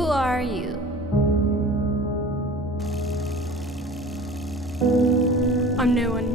are you? I'm new and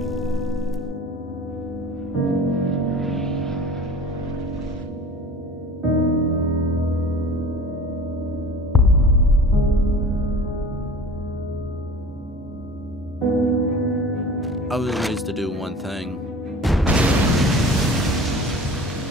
I was raised to do one thing.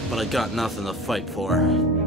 But I got nothing to fight for.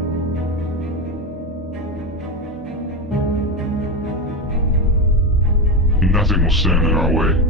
Nothing will stand in our way.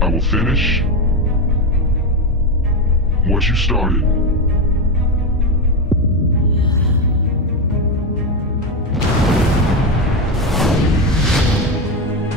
I will finish what you started.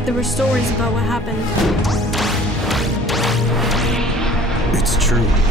there were stories about what happened. It's true.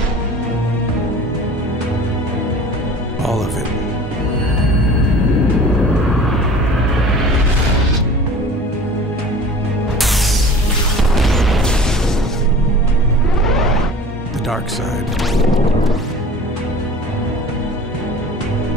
Dark side.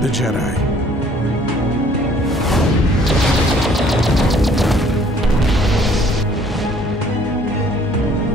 The Jedi.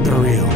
The real.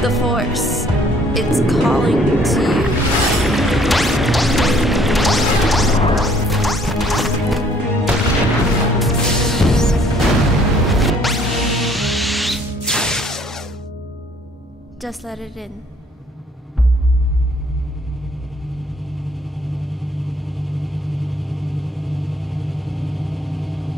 The Force. It's calling to you. Just let it in.